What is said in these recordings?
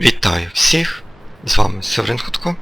Вітаю всіх! З вами Северин Хутко.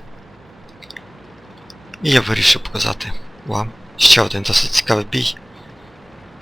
І я вирішив показати вам ще один досить цікавий бій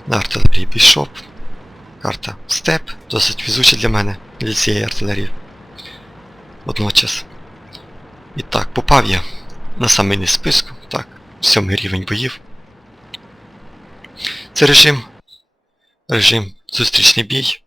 на артилерії Бішоп. Карта Степ, досить візуча для мене, для цієї артилерії. Водночас. І так, попав я на самий низ списку, так, сьомий рівень боїв. Це режим. Режим зустрічний бій.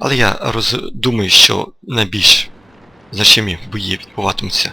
Але я роз... думаю, що найбільш значимі бої відбуватимуться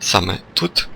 саме тут.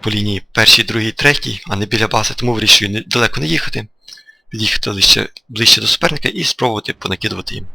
По лінії першій, другій, третій, а не біля бази, тому вирішую далеко не їхати. Під'їхати ближче, ближче до суперника і спробувати понакидувати їм.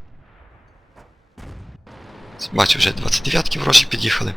Бачу, вже 29-ки ворожі під'їхали.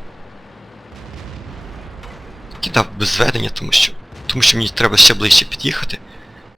Кидав без зведення, тому що, тому що мені треба ще ближче під'їхати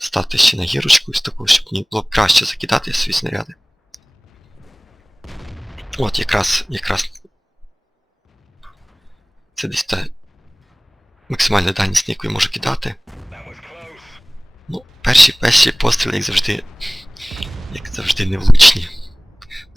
стати ще на гірочку з такого, щоб мені було краще закидати свої снаряди. От якраз, якраз це десь та максимальна дальність, на яку я можу кидати. Ну, перші перші постріли, як завжди, як завжди, невлучні.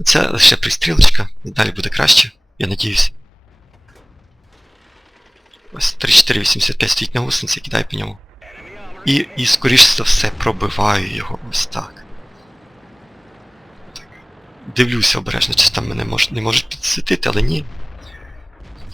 Це лише пристрілочка, і далі буде краще, я надіюсь. Ось 3485 стоїть на гусениці, кидай по ньому. І, і скоріш за все пробиваю його ось так. так. Дивлюся обережно, чи там мене мож, не можуть підсвітити, але ні.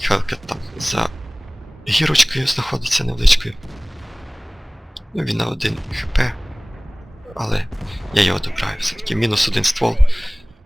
Хелка там за гірочкою знаходиться невеличкою. Ну він на один хп. Але я його добираю все-таки. Мінус один ствол.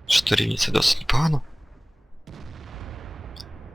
Що рівні це досить непогано.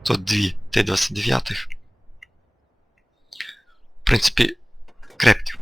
Тут дві Т-29. В принципі,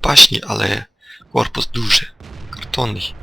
башні, але корпус дуже картонний.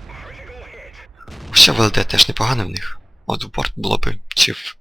Хоча ВЛД теж непогано в них. От в борт було б чи в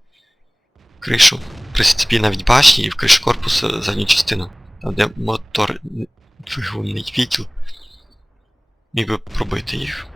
кришу. В принципі навіть башні і в кришу корпусу задню частину. Там де мотор двигунний відділ. Міг би пробити їх.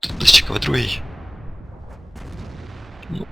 Тут ближче в другий. Ну,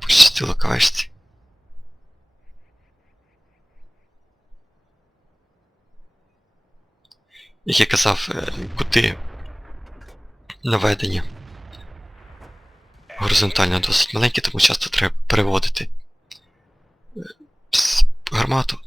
пощастило кавешці. Як я казав, е, кути наведення горизонтально досить маленькі, тому часто треба переводити е, гармату.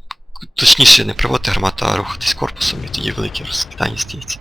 Точніше не приводити гармату, а рухатись корпусом і тоді велике розкидання стається.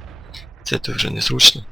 Це дуже незручно.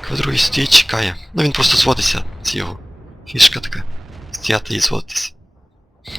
Квадругий стоїть, чекає. Ну він просто зводиться, це його фішка така. Стояти і зводитися.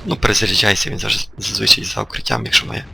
Ну, перезаряджається він завжди- зазвичай за укриттям, якщо має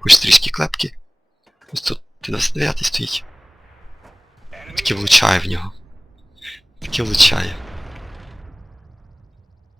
хоч трішки клепки. Ось тут Т-29 стоїть. Таки влучає в нього. Таки влучає.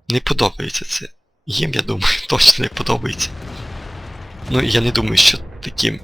Не подобається це. Їм, я думаю, точно не подобається. Ну я не думаю, що таким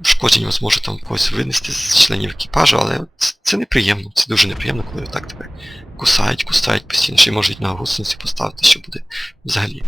ушкодженням зможу там когось винести з членів екіпажу, але це, неприємно. Це дуже неприємно, коли так тебе кусають, кусають постійно, ще й можуть на гусениці поставити, що буде взагалі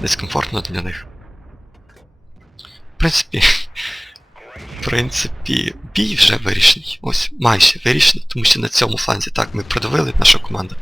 дискомфортно для них. Принципі, в принципі, бій вже вирішений. Ось, майже вирішений, тому що на цьому фланзі так ми продавили наша команда.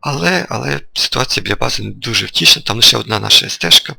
Але, але ситуація біля бази не дуже втішна, там лише одна наша СТ-шка.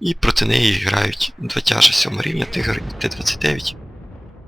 І проти неї грають два тяжа 7 рівня, Тигр і Т-29.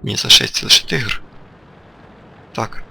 Мені залишається лише Тигр. Так.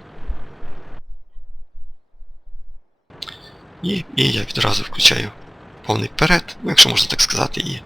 І, і я відразу включаю повний вперед, ну якщо можна так сказати, і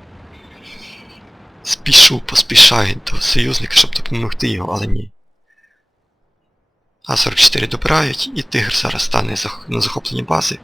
спішу, поспішаю до союзника, щоб допомогти його, але ні. А-44 добирають, і Тигр зараз стане на захопленні бази.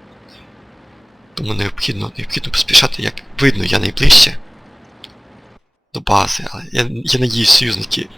Тому необхідно, необхідно поспішати, як видно, я найближче до бази, але я, я надіюсь, союзники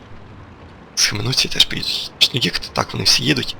схаменуться і теж поїдуть. Чи не їхати, так вони всі їдуть.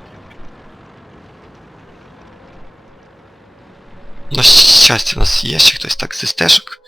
На щастя, у нас є ще хтось так з стежок.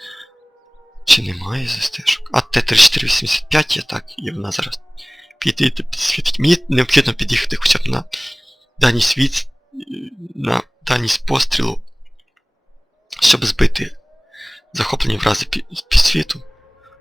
Чи немає з стежок? А Т-3485 є так, і вона зараз підійде підсвітить. Мені необхідно під'їхати хоча б на дальність від... на дальність пострілу, щоб збити захоплені врази під, під світу.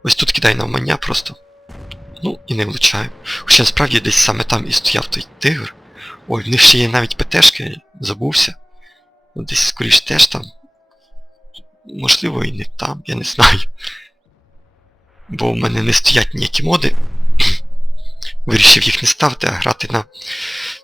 Ось тут кидає навмання просто. Ну і не влучаю. Хоча насправді десь саме там і стояв той тигр. Ой, в них ще є навіть ПТшки, забувся. Ну, десь скоріш теж там. Можливо і не там, я не знаю. Бо в мене не стоять ніякі моди. вирішив їх не ставити, а грати на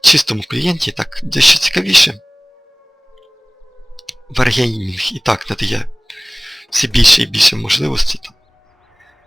чистому клієнті, так дещо цікавіше. Wargaming і так надає все більше і більше можливостей.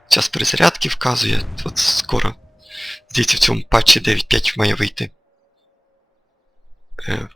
Час перезарядки вказує, от скоро, здається, в цьому патчі 9.5 має вийти е,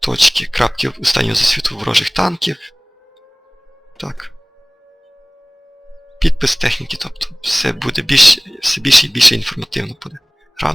точки, крапки останнього засвіту ворожих танків. Так. Підпис техніки, тобто все буде більш, все більше і більше інформативно буде. Гра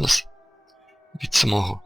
від самого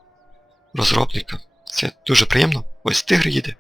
розробника. Це дуже приємно. Ось тигр їде.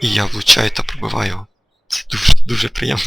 І я влучаю та пробиваю його. Це дуже дуже приємно.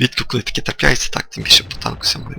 Рідко коли таке трапляється, так, тим більше по танку самому.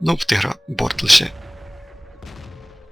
Ну, в тигра борт лише.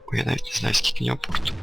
Ой, я навіть не знаю, скільки в нього борту.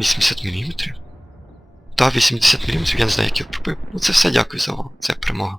80 мм? Так, 80 мм, я не знаю, як його пробив. Ну це все дякую за увагу. Це перемога.